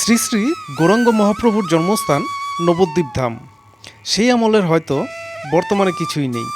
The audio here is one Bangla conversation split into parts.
শ্রী শ্রী গৌরাঙ্গ মহাপ্রভুর জন্মস্থান নবদ্বীপ ধাম। সেই আমলের হয়তো বর্তমানে কিছুই নেই,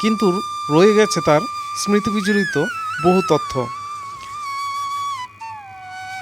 কিন্তু রয়ে গেছে তার স্মৃতিবিজড়িত বহু তথ্য।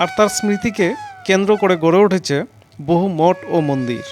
আর তার স্মৃতিকে কেন্দ্র করে গড়ে উঠেছে বহু মঠ ও মন্দির।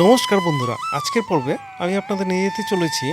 নমস্কার বন্ধুরা, আজকের পর্বে আমি আপনাদের নিয়ে যেতে চলেছি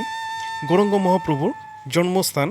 গৌরাঙ্গ মহাপ্রভুর জন্মস্থান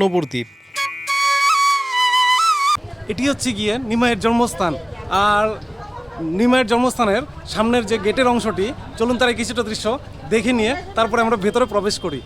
নবদ্বীপ। এটি হচ্ছে গিয়ে নিমাইয়ের জন্মস্থান। আর নিমাইয়ের জন্মস্থানের সামনের যে গেটের অংশটি, চলুন তার কিছুটা দৃশ্য দেখে নিয়ে তারপরে আমরা ভেতরে প্রবেশ করি।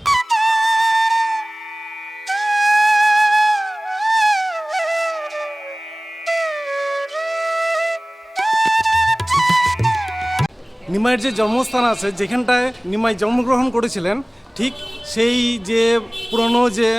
নিমাইয়ের যে জন্মস্থান আছে, যেখানটায় নিমাই জন্মগ্রহণ করেছিলেন, ঠিক সেই যে পুরনো যে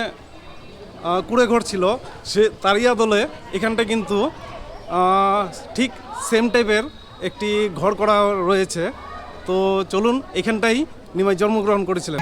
আহ, কুড়ে ঘর ছিল সে তারিয়া দলে এখানটা কিন্তু ঠিক সেম টাইপের একটি ঘর করা রয়েছে। তো চলুন এখানটাই নিমাই জন্মগ্রহণ করেছিলেন।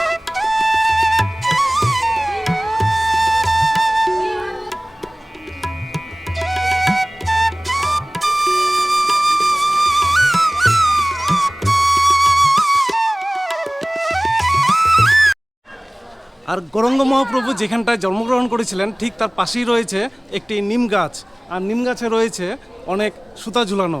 আর গৌরঙ্গ মহাপ্রভু যেখানটায় জন্মগ্রহণ করেছিলেন ঠিক তার পাশেই রয়েছে একটি নিম গাছ আর নিম গাছে রয়েছে অনেক সুতা ঝুলানো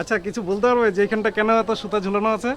আচ্ছা কিছু বলতে পারবে যে এখানটা কেন এত সুতা ঝুলানো আছে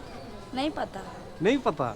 नहीं पता নেই পাতা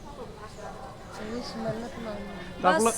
मन्नत मांगने तो आप लोग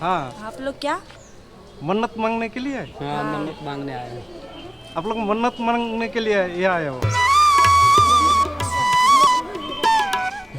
हाँ आप लोग क्या मन्नत मांगने के लिए हाँ मन्नत मांगने आए हैं आप लोग मन्नत मांगने के लिए यहाँ आए हो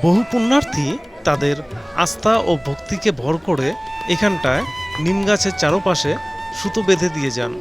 বহু পুণ্যার্থী তাদের আস্থা ও ভক্তিকে ভর করে এখানটায় নিম গাছের চারপাশে সুতো বেঁধে দিয়ে যান।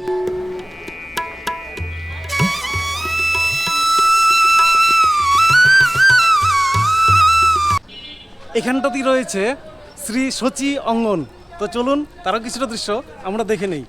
এখানটাতেই রয়েছে শ্রী সচি অঙ্গন। তো চলুন, তারও কিছুটা দৃশ্য আমরা দেখে নেই।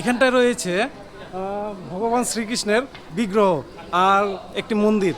এখানটায় রয়েছে ভগবান শ্রীকৃষ্ণের বিগ্রহ আর একটি মন্দির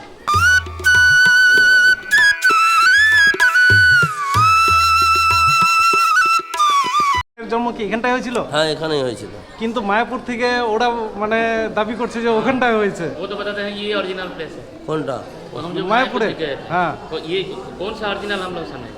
এর জন্ম কি এখানটায় হয়েছিল হ্যাঁ এখানেই হয়েছিল কিন্তু মায়াপুর থেকে ওরা মানে দাবি করছে যে ওখানটায় হয়েছে वो तो बताते हैं कि ये ओरिजिनल प्लेस है কোনটা और हम जो मायापुर है? के हाँ। तो ये कौन सा ओरिजिनल हम लोग सुने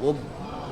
ও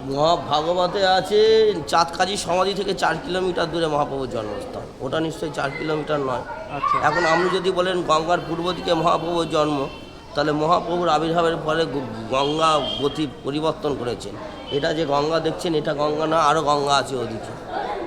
মহাভাগবতে আছে চাঁদকাজি সমাধি থেকে চার কিলোমিটার দূরে মহাপ্রভুর জন্মস্থান। ওটা নিশ্চয়ই চার কিলোমিটার নয়। আচ্ছা। এখন আপনি যদি বলেন গঙ্গার পূর্ব দিকে মহাপ্রভুর জন্ম তাহলে মহাপ্রভুর আবির্ভাবের ফলে গঙ্গা গতি পরিবর্তন করেছেন। এটা যে গঙ্গা দেখছেন এটা গঙ্গা না আরও গঙ্গা আছে ওদিকে।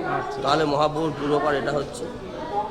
আচ্ছা। তাহলে মহাপ্রভুর পূর্বপার এটা হচ্ছে।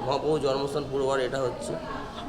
মহাপ্রভুর জন্মস্থান পূর্ববার এটা হচ্ছে।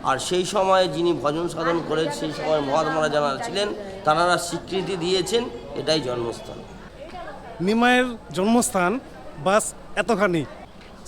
আর সেই সময়ে যিনি ভজন সাধন করে সেই সময় মহাত্মারা যারা ছিলেন তারা স্বীকৃতি দিয়েছেন এটাই জন্মস্থান। নিমায়ের জন্মস্থান বাস এতখানি।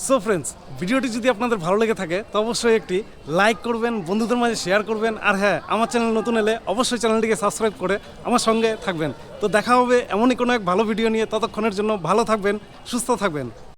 সো ফ্রেন্ডস ভিডিওটি যদি আপনাদের ভালো লেগে থাকে, তো অবশ্যই একটি লাইক করবেন, বন্ধুদের মাঝে শেয়ার করবেন। আর হ্যাঁ আমার চ্যানেল নতুন এলে অবশ্যই চ্যানেলটিকে সাবস্ক্রাইব করে আমার সঙ্গে থাকবেন। তো দেখা হবে এমনই কোনো এক ভালো ভিডিও নিয়ে। ততক্ষণের জন্য ভালো থাকবেন, সুস্থ থাকবেন।